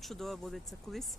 чудова вулиця. Колись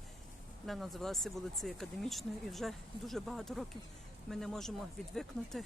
вона називалася вулицею академічною, і вже дуже багато років ми не можемо відвикнути.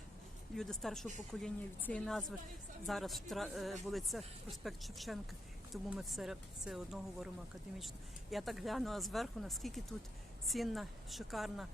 Люди старшого покоління від цієї назви. Зараз е, вулиця проспект Шевченка, тому ми все, все одно говоримо академічно. Я так глянула зверху, наскільки тут цінна, шикарна,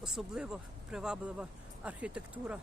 особливо приваблива архітектура,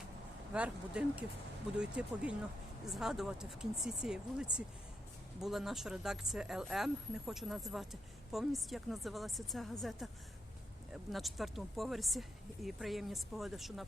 верх будинків. Буду йти повільно і згадувати в кінці цієї вулиці була наша редакція ЛМ, не хочу називати повністю, як називалася ця газета е, на четвертому поверсі. І приємні спогади, що на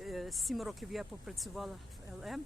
е, сім років я попрацювала в ЛМ.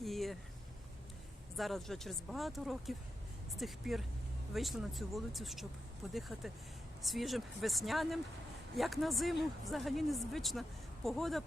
І зараз вже через багато років з тих пір вийшла на цю вулицю, щоб подихати свіжим весняним, як на зиму, взагалі незвична погода.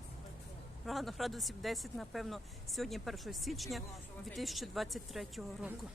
Рано градусів 10, напевно, сьогодні 1 січня 2023 року.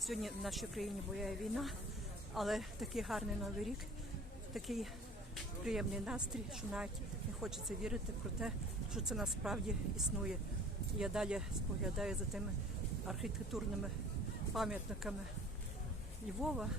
Сьогодні в нашій країні бояє війна, але такий гарний новий рік, такий приємний настрій, що навіть не хочеться вірити про те, що це насправді існує. Я далі споглядаю за тими архітектурними пам'ятниками Львова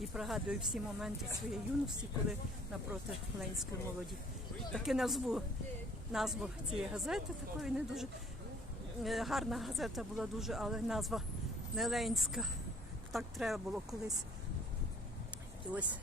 і пригадую всі моменти своєї юності, коли напроти Ленської молоді. Таки назву назву цієї газети, такої не дуже е, гарна газета була дуже, але назва не Ленська. Так треба було колись. І ось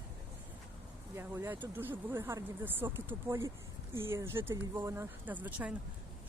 я гуляю. Тут дуже були гарні високі тополі, і жителі Львова надзвичайно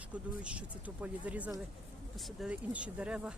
шкодують, що ці тополі зарізали, посадили інші дерева,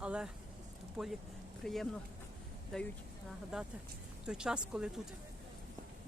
але тополі приємно дають нагадати той час, коли тут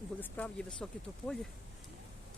були справді високі тополі,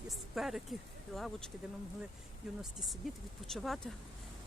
і сперики, і лавочки, де ми могли в юності сидіти, відпочивати.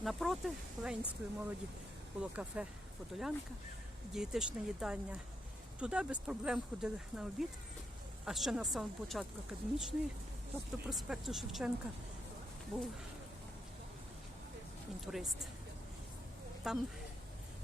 Напроти Ленінської молоді було кафе Подолянка, дієтична їдальня. Туди без проблем ходили на обід, а ще на самому початку академічної, тобто проспекту Шевченка, був інтурист. Там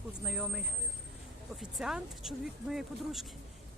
був знайомий офіціант, чоловік моєї подружки.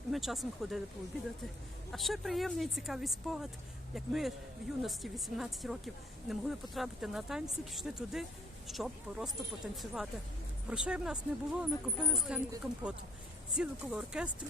І ми часом ходили пообідати. А ще приємний цікавий спогад, як ми в юності 18 років не могли потрапити на танці, пішли туди, щоб просто потанцювати. Грошей в нас не було, ми купили склянку компоту. Сіли коло оркестру,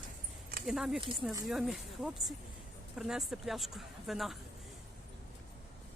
і нам якісь незнайомі хлопці принесли пляшку вина.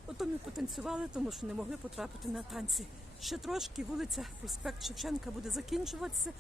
Ото ми потанцювали, тому що не могли потрапити на танці. Ще трошки вулиця проспект Шевченка буде закінчуватися.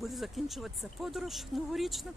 Буде закінчуватися подорож новорічна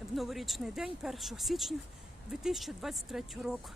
в новорічний день, 1 січня 2023 року.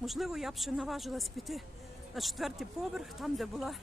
Можливо, я б ще наважилась піти на четвертий поверх, там, де була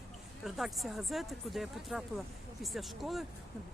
редакція газети, куди я потрапила після школи,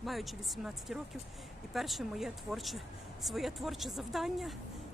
маючи 18 років. І перше моє творче своє творче завдання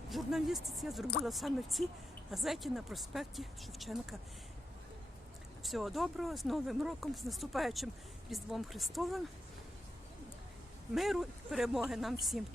в журналістиці я зробила саме в цій газеті на проспекті Шевченка. Всього доброго, з Новим роком, з наступаючим Різдвом Христовим. Миру, перемоги нам всім.